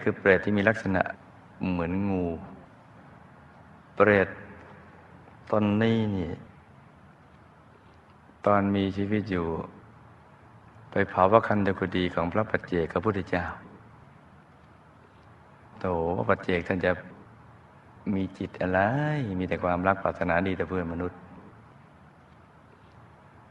คือเปรตที่มีลักษณะเหมือนงู เปรตตนนี้นี่ ตอนมีชีวิตอยู่ ไปเผาพระคันธกุฎีของพระปัจเจกพระพุทธเจ้าโตพระปัจเจกท่านจะมีจิตอะไร มีแต่ความรักปรารถนาดีแต่เพื่อนมนุษย์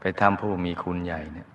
ไปทำผู้มีคุณใหญ่เนี่ย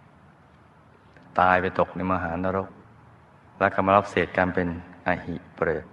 ตายไปตกในมหานรก แล้วก็มารับเศษกรรมเป็นอหิเปรต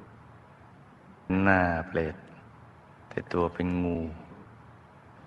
หน้าเปรตแต่ตัวเป็นงู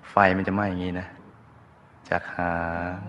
ไฟมันจะไหม้อย่างนี้นะ จากหาง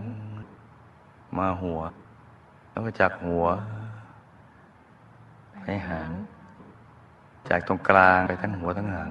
มาหัว แล้วก็จากหัว ไปหาง จากตรงกลางไปทั้งหัวทั้งหาง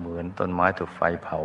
เหมือนต้นไม้ถูกไฟเผา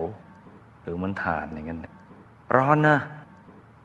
หรือเหมันถ่านอย่างนั้นร้อนนะ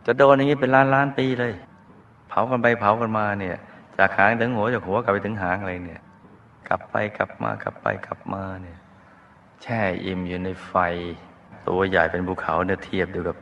จะโดนอย่างนี้เป็นล้านล้านปีเลยากันไปเผากันมาเนี่ย จากหางถึงหัวจากหัวกลับไปถึงหางอะไรเนี่ย กลับไปกลับมากลับไปกลับมาเนี่ย แช่อิ่มอยู่ในไฟ ตัวใหญ่เป็นภูเขาเนี่ยเทียบดูกับ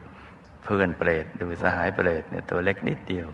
เพื่อนเปรตดูสหายเปรตเนี่ยตัวเล็กนิดเดียว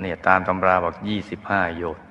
เนี่ยตามตำราบอกยี่สิบห้าโยชน์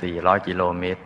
สี่ร้อยกิโลเมตร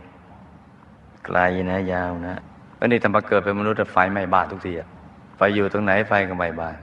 ไกลนะยาวนะแล้วนี่ทำมาเกิดเป็นมนุษย์ไฟไหม้บ้านทุกทีอะไฟอยู่ตรงไหนไฟก็ไหม้บ้าน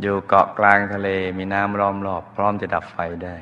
อยู่เกาะกลางทะเลมีน้ำล้อมรอบ พร้อมจะดับไฟได้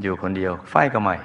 อยู่คนเดียว ไฟก็ไหม้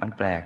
มันแปลก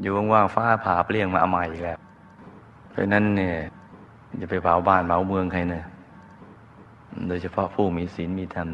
อยู่ว่างๆฟ้าผ่าเปลี่ยงมาใหม่อีกแล้ว เพราะนั้นเนี่ยอย่าไปเผาบ้านเผาเมืองใครเนะโดยเฉพาะผู้มีศีลมีธรรม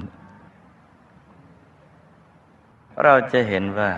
เราจะเห็นว่า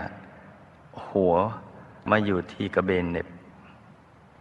หัวมาอยู่ที่กระเบนเน็บ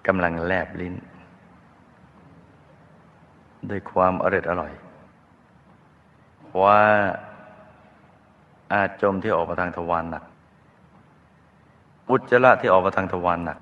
กำลังแลบลิ้น ด้วยความอร่อยอร่อยว่าอาจจมที่ออกมาทางทวารหนัก อุจจาระที่ออกมาทางทวารหนัก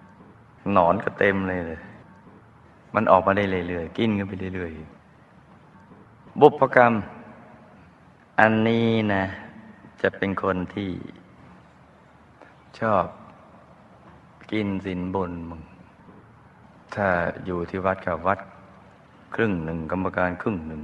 หนอนก็เต็มเลยเลย มันออกมาได้เรื่อยๆ กินกันไปเรื่อยๆ บุพกรรม อันนี้นะ จะเป็นคนที่ ชอบกินสินบนมึง ถ้าอยู่ที่วัดกับวัด ครึ่งหนึ่งกรรมการครึ่งหนึ่ง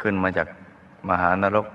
ขึ้นมาจากมหานรก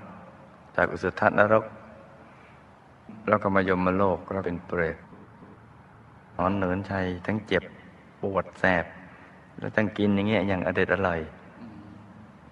จากอุสทัศนรก แล้วก็มายมมาโลกก็เป็นเปรตนอนเหนินชัยทั้งเจ็บปวดแสบ แล้วทั้งกินอย่างเงี้ยอย่างอเด็ดอร่อย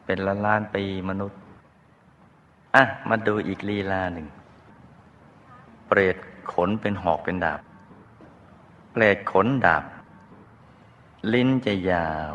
เป็นล้านล้านปีมนุษย์ อะ มาดูอีกลีลาหนึ่ง เปรตขนเป็นหอกเป็นดาบ เปรตขนดาบ ลิ้นจะยาว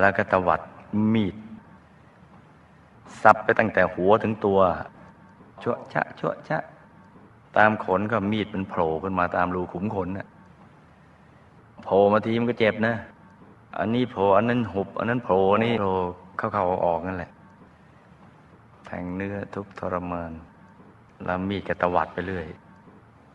แล้วก็ตวัดมีดสับไปตั้งแต่หัวถึงตัวชั่วชะชั่วชะ ตามขนก็มีดมันโผล่ขึ้นมาตามรูขุมขนน่ะโผล่มาทีมันก็เจ็บนะ อันนี้โผล่อันนั้นหุบ อันนั้นโผล่นี่โผล่เข้าเข้าออกนั่นแหละ แทงเนื้อทุกทรมานแล้วมีดก็ตวัดไปเรื่อย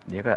เดี๋ยวก็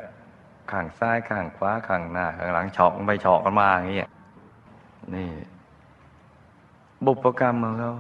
ข้างซ้ายข้างขวาข้างหน้าข้างหลังเฉาะกันไปเฉาะกันมาอย่างเงี้ยนี่ บุพกรรมของเขา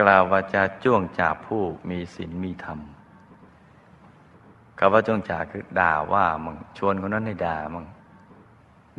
กล่าวว่าจะจ้วงจ่าผู้มีศีลมีธรรมคำว่าจ้วงจ่าคือด่าว่ามึงชวนคนนั้นให้ด่ามึง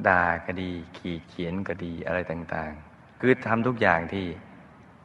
ด่าก็ดี ขีดเขียนก็ดีอะไรต่าง ๆ คือทำทุกอย่างที่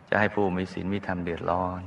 จะให้ผู้มีศีลมีธรรมเดือดร้อน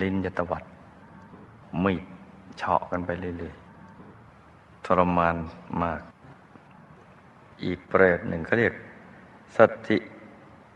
ลิ้นจะตวัดมีดเฉาะกันไปเรื่อยๆทรมานมาก อีกเปรตหนึ่งเขาเรียก สัติ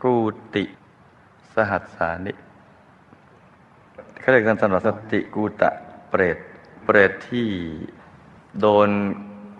กูติสหัสสานิเขาเรียกสั้นๆว่าสัตติกูตะเปรตเปรตที่โดน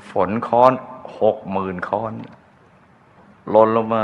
ฝนค้อนหกหมื่นค้อนลนลงมา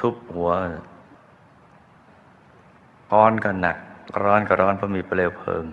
ทุบหัวร้อนก็หนัก ร้อนก็ร้อนเพราะมีเปลวเพลิง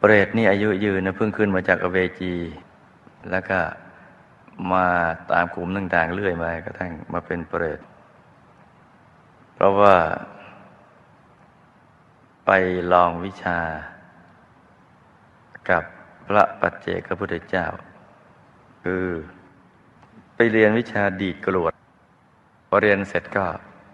เปรตนี่อายุยืนนะเพิ่งขึ้นมาจากอเวจี แล้วก็ มาตามขุมต่างๆเรื่อยมากระทั่งมาเป็นเปรต เพราะว่า ไปลองวิชา กับพระปัจเจกพุทธเจ้า คือไปเรียนวิชาดีดกรวดพอเรียนเสร็จก็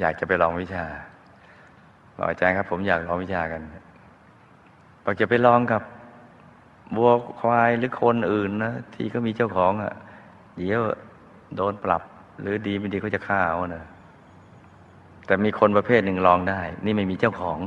อยากจะไปลองวิชาบอกอาจารย์ครับ ผมอยากลองวิชากันบอกจะไปลองกับวัวควายหรือคนอื่นนะที่เขามีเจ้าของอะ่ะ เดี๋ยวโดนปรับ หรือดีไม่ดีเขาจะฆ่าเอานะแต่มีคนประเภทหนึ่งลองได้ นี่ไม่มีเจ้าของ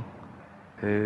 คือ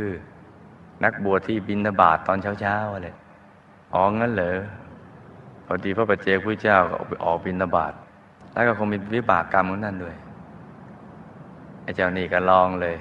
นักบวชที่บินบาตตอนเช้าๆอะไรอ๋องั้นเหรอพอดีพระปัจเจกพุทธเจ้าก็ออกไปออกบินบาตแล้วก็คงมีวิบากกรรมของนั่นด้วยไอ้เจ้านี่ก็ลองเลย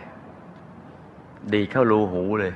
ดีเข้ารูหูเลย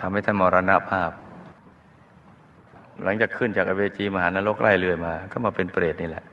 ทำให้ท่านมรณภาพ หลังจากขึ้นจากอเวจีมหานรกไล่เรือยมา ก็มาเป็นเปรตนี่แหละ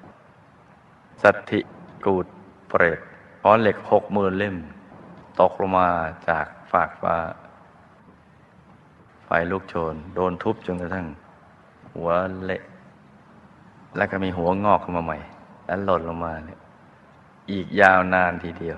สัตถิกูดเปรตค้อนเหล็กหกหมื่นเล่ม ตกลงมาจากฝากฟ้า ไฟลุกโชน โดนทุบจนกระทั่ง หัวเละแล้วก็มีหัวงอกขึ้นมาใหม่ แล้วหล่นลงมาเนี่ยอีกยาวนานทีเดียว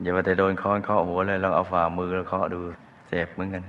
อย่าว่าแต่โดนค้อนเคาะหัวเลยลองเอาฝ่ามือแล้วเคาะดูเจ็บเหมือนกัน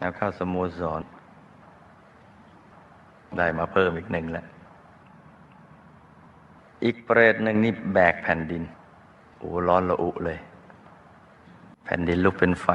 แล้วเข้าสโมสร ได้มาเพิ่มอีกหนึ่งแล้วอีกเปรตหนึ่งนี่แบกแผ่นดินโอ้ร้อนระอุเลย แผ่นดินลุกเป็นไฟ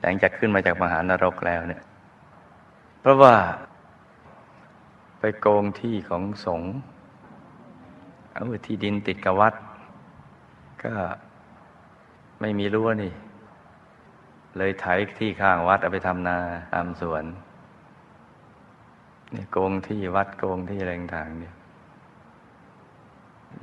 หลังจากขึ้นมาจากมหานรกแล้วเนี่ย เพราะว่า ไปโกงที่ของสงฆ์เอาที่ดินติดกับวัด ก็ไม่มีรั้วนี่ เลยไถที่ข้างวัดเอาไปทำนาทำสวนเนี่ยโกงที่วัดโกงที่อะไรต่างเนี่ย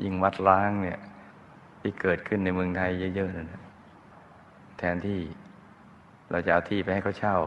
ยิ่งวัดล้างเนี่ย ที่เกิดขึ้นในเมืองไทยเยอะๆนะแทนที่เราจะเอาที่ไปให้เขาเช่า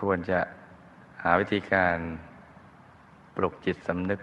ควรจะหาวิธีการปลุกจิตสำนึก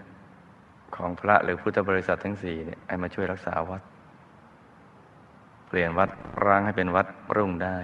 ของพระหรือพุทธบริษัททั้งสี่เนี่ยให้มาช่วยรักษาวัด ปลี่ยนวัดร้างให้เป็นวัดรุ่งได้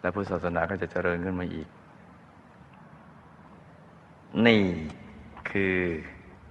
และพุทธศาสนาก็จะเจริญขึ้นมาอีก นี่คือ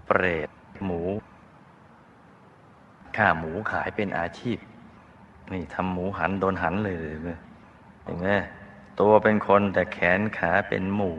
เปรตหมูฆ่าหมูขายเป็นอาชีพ นี่ทำหมูหันโดนหันเลยเห็นไหมเห็นไหมตัวเป็นคนแต่แขนขาเป็นหมู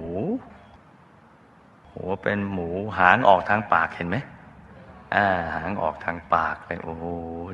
หัวเป็นหมูหางออกทางปากเห็นไหม อ่า หางออกทางปากเลยโอ้โห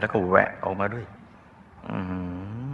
แล้วก็แหวะออกมาด้วยอื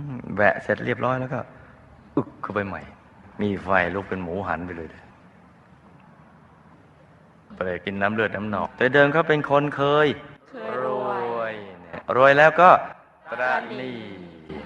มแหวะเสร็จเรียบร้อยแล้วก็ อึกเข้าไปใหม่ มีไฟลุกเป็นหมูหันไปเลยเปรตกินน้ำเลือดน้ำหนองแต่เดิมเขาเป็นคนเคยเคยรวยยเนี่ยรวยแล้วก็ตระหนี่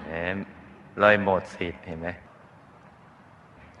เห็นเลยหมดสิทธิ์เห็นไหม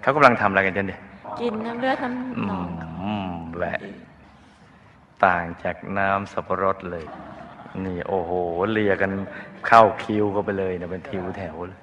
เขากำลังทำอะไรกันจันเนี่ยกินน้ำเลือดน้ำอืหนองมแหละ ต่างจากน้ำสับปะรดเลย นี่โอ้โหเลียกันเข้าคิวก็ไปเลยเนี่ยเป็นทิวแถวเลย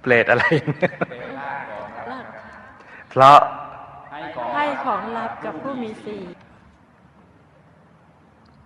เปรตอะไรเนี่ยลักเพราะให้ของลับกับผู้มีสี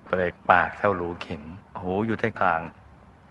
เปรตปากเท่ารูเข็ม หูอยู่ใต้คาง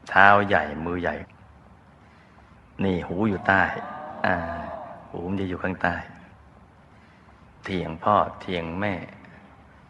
เท้าใหญ่มือใหญ่ นี่หูอยู่ใต้ อ่า หูมันจะอยู่ข้างใต้ เถียงพ่อเถียงแม่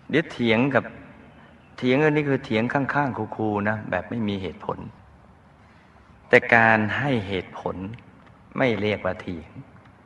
เดี๋ยวเถียงกับเถียงอันนี้คือเถียงข้างๆคูๆนะแบบไม่มีเหตุผล แต่การให้เหตุผลไม่เรียกว่าเถียง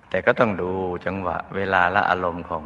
แต่ก็ต้องดูจังหวะเวลาและอารมณ์ของ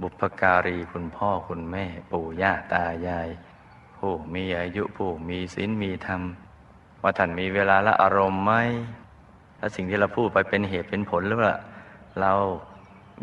บุพการีคุณพ่อคุณแม่ ปู่ย่าตายาย ผู้มีอายุผู้มีศีลมีธรรม ว่าท่านมีเวลาและอารมณ์ไหมและสิ่งที่เราพูดไปเป็นเหตุเป็นผลหรือว่าเรา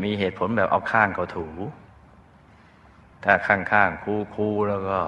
มีเหตุผลแบบเอาข้างเขาถู ถ้าข้างๆคู่คู่แล้วก็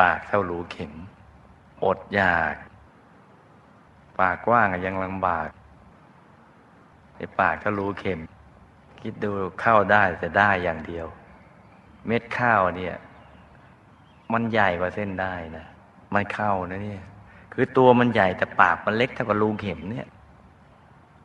ปากเท่ารูเข็ม อดอยาก ปากกว้างยังลำบากไอ้ปากเท่ารูเข็ม คิดดูเข้าได้แต่ได้อย่างเดียว เม็ดข้าวเนี่ย มันใหญ่กว่าเส้นได้นะมันเข้านะเนี่ย คือตัวมันใหญ่แต่ปากมันเล็กเท่ากับรูเข็มเนี่ย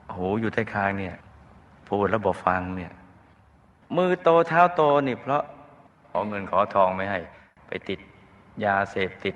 โหอยู่ใต้คางเนี่ยพูดแล้วบอกฟังเนี่ย มือโตเท้าโตนี่เพราะ อเงินขอทองไม่ให้ ไปติดยาเสพติด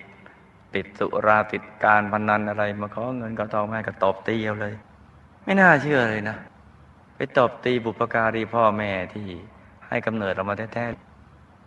ติดสุราติดการพนันอะไร มาขอเงินขอทองไม่ให้ก็ตบตีเอาเลย ไม่น่าเชื่อเลยนะ ไปตบตีบุปการีพ่อแม่ที่ให้กำเนิดเรามาแท้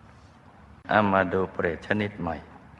ๆเอามาดูเปรตชนิดใหม่